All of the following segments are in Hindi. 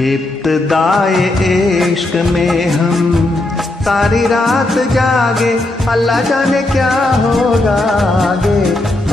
इब्तदाए इश्क में हम सारी रात जागे। अल्लाह जाने क्या होगा आगे।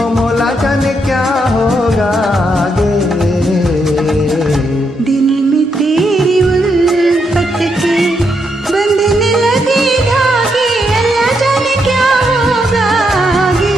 ओ मौला जाने क्या होगा आगे। दिल में तेरी उल्फत के बंधने लगे धागे। अल्लाह जाने क्या होगा आगे।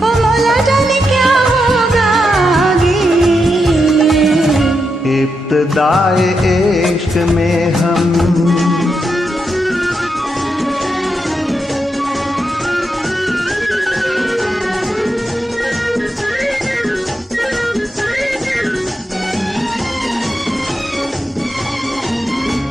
ओ मौला जाने क्या होगा आगे। इब्तदाए इश्क में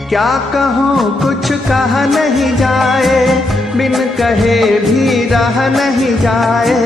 क्या कहूँ, कुछ कहा नहीं जाए। बिन कहे भी रह नहीं जाए।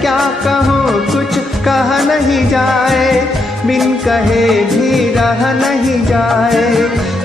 क्या कहूँ, कुछ कहा नहीं जाए। बिन कहे भी रह नहीं जाए।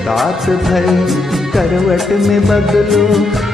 रात भर करवट में बदलू,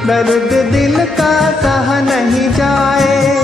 दर्द दिल का सह नहीं जाए।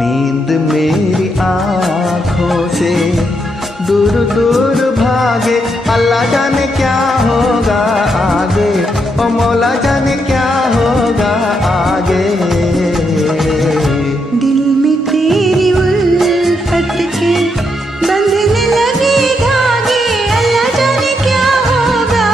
नींद मेरी आँखों से दूर दूर भागे अल्लाह जाने क्या होगा आगे? ओ मौला जाने क्या होगा आगे? दिल में तेरी उल्फत के बंधने लगे धागे अल्लाह जाने क्या होगा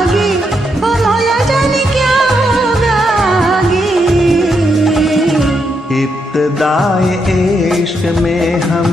आगे? ओ मौला जाने क्या होगा आगे? इब्तदाए इश्क में हम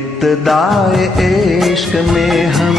इब्तदाए इश्क में हम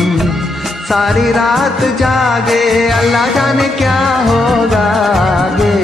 सारी रात जागे। अल्लाह जाने क्या होगा आगे,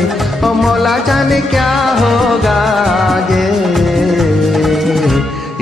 ओ मौला जाने क्या होगा आगे।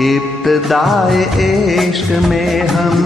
इब्तदाए इश्क में हम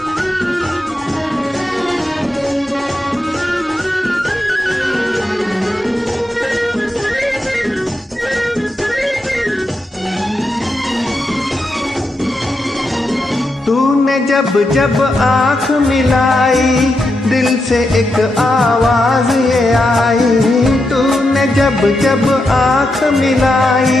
तूने जब जब आँख मिलाई, दिल से एक आवाज़ ये आई। तूने जब जब आँख मिलाई,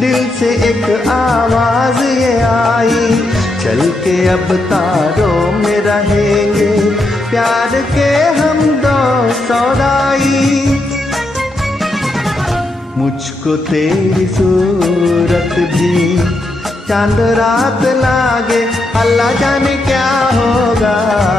दिल से एक आवाज़ ये आई। चल के अब तारों में रहेंगे, प्यार के हम दो सौदाई। मुझको तेरी सूरत भी चाँद रात लागे, अल्लाह जाने क्या होगा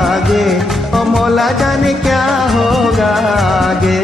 आगे? ओ मौला जाने क्या होगा आगे?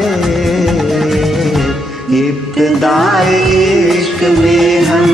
इब्तदाए इश्क में हम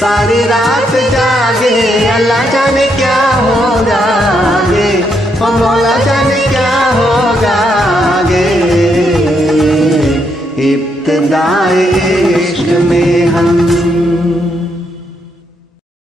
सारी रात जागे, अल्लाह जाने क्या होगा आगे? ओ मौला जाने क्या होगा आगे? इब्तदाए